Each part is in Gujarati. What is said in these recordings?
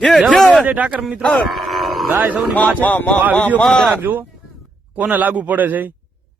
ઠાકર મિત્રો ગાય સૌની જુઓ કોને લાગુ પડે છે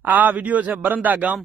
આ વીડિયો છે બરંદા ગામ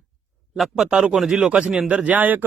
લખપત તાલુકો અને જિલ્લો કચ્છની અંદર જ્યાં એક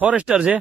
ફોરેસ્ટર છે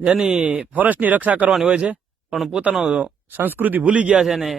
જેની ફોરેસ્ટની રક્ષા કરવાની હોય છે પણ પોતાનો સંસ્કૃતિ ભૂલી ગયા છે અને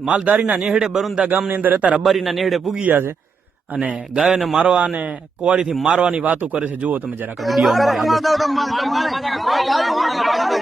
માલધારીના નેહડે બરુંદા ગામની અંદર અત્યારે રબારીના નેહડે પૂગી ગયા છે અને ગાયોને મારવા અને કોવાડીથી મારવાની વાતો કરે છે જુઓ તમે જરાક વીડિયો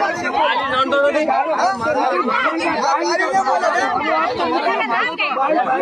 આલી નોંધો નથી.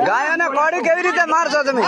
ગાયોને કોડી કેવી રીતે મારશો તમે?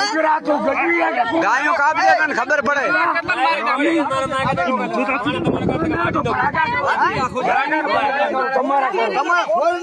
ગાયો કાપજે તને ખબર પડે.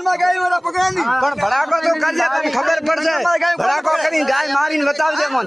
પણ ભડાકો તો કરજે તને ખબર પડશે. ભડાકો કરી ગાય મારીને બતાવજે મન.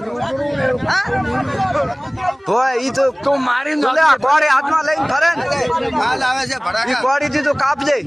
હોય ઈ તો તું મારીને કોડી હાથમાં લઈને ફરે ને. કોડી થી તો કાપજે.